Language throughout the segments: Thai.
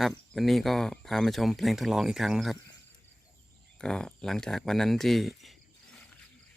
ครับ วันนี้ก็พามาชมเพลงทดลองอีกครั้งนะครับ ก็หลังจากวันนั้นที่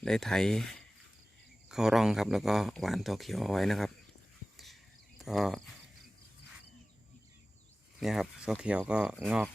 ได้ไถเข้าร่องครับ แล้วก็หวานตัวเขียวเอาไว้นะครับ ก็เนี่ยครับตัวเขียวก็งอก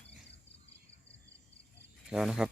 แล้วนะครับ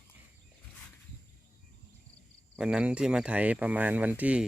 วันนั้นที่มาไถประมาณวันที่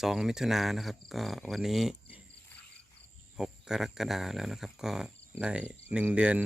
สองมิถุนายนนะครับ ก็วันนี้ 6 กรกฎาแล้วนะครับก็ ได้1เดือน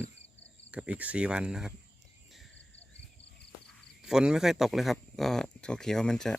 กับอีก4วันนะครับ ฝนไม่ค่อยตกเลยครับ ก็ถั่วเขียวมันจะ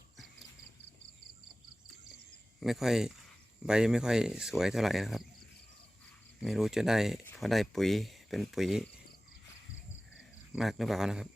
ไม่ค่อยใบไม่ค่อยสวยเท่าไหร่นะครับ ไม่รู้จะได้พอได้ปุ๋ยเป็นปุ๋ย มากหรือเปล่านะครับ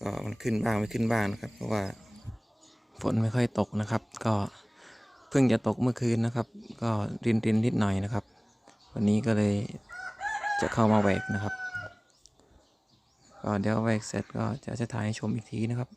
ก็มันขึ้นบ้างไม่ขึ้นบ้างนะครับ เพราะว่าฝนไม่ค่อยตกนะครับ ก็เพิ่งจะตกเมื่อคืนนะครับ ก็รินรินนิดหน่อยนะครับ วันนี้ก็เลย จะเข้ามาแหวกนะครับ ก็เดี๋ยวแหวกเสร็จก็จะจะถ่ายให้ชมอีกทีนะครับ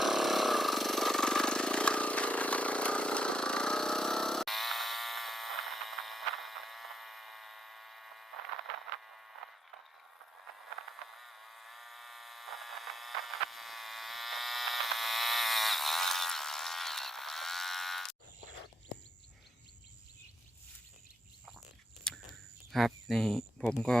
ครับนี่ผมก็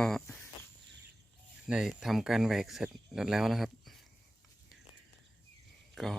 ได้ทำการแหวกเสร็จหมดแล้วนะครับ ก็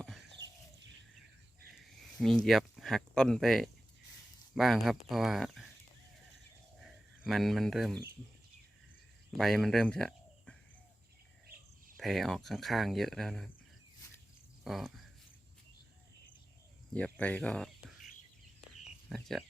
มีเหยียบหักต้นไปบ้างครับ เพราะว่า มันมันเริ่ม ใบมันเริ่มจะแผ่ออกข้างๆเยอะแล้วนะครับ ก็เหยียบไปก็น่าจะ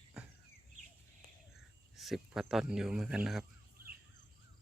สิบกว่าต้นอยู่เหมือนกันนะครับ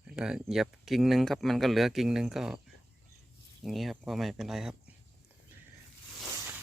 แล้วก็เหยียบกิ่งหนึ่งครับ มันก็เหลือกิ่งหนึ่งก็ อย่างนี้ครับก็ไม่เป็นไรครับ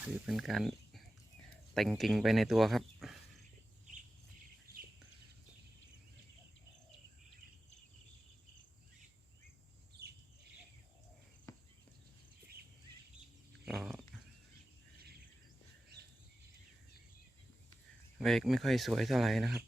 คือเป็นการแต่งกิ่งไปในตัวครับก็เวกไม่ค่อยสวยเท่าไหร่นะครับ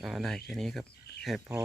ก็ได้แค่นี้ครับ แค่พอ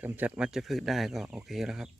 กำจัดวัชพืชได้ก็โอเคแล้วครับ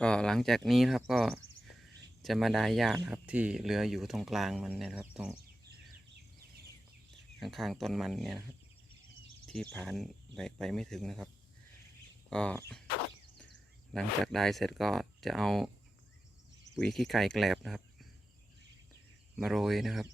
ก็หลังจากนี้ครับก็จะมาดายหญ้านะครับที่เหลืออยู่ตรงกลางมันเนี่ยครับตรงข้างๆต้นมันเนี่ยนะครับ ที่ผ่านแบไปไม่ถึงนะครับ ก็ หลังจากได้เสร็จก็จะเอาปุ๋ยขี้ไก่แกลบนะครับ มาโรยนะครับ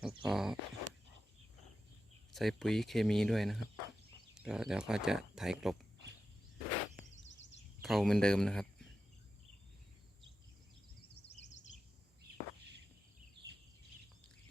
แล้วก็ใส่ปุ๋ยเคมีด้วยนะครับก็เดี๋ยวก็จะไถกลบ เข้าเหมือนเดิมนะครับ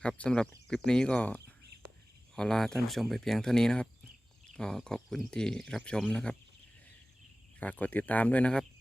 ครับสำหรับคลิปนี้ก็ขอลาท่านผู้ชมไปเพียงเท่านี้นะครับ ก็ขอบคุณที่รับชมนะครับ ฝากกดติดตามด้วยนะครับ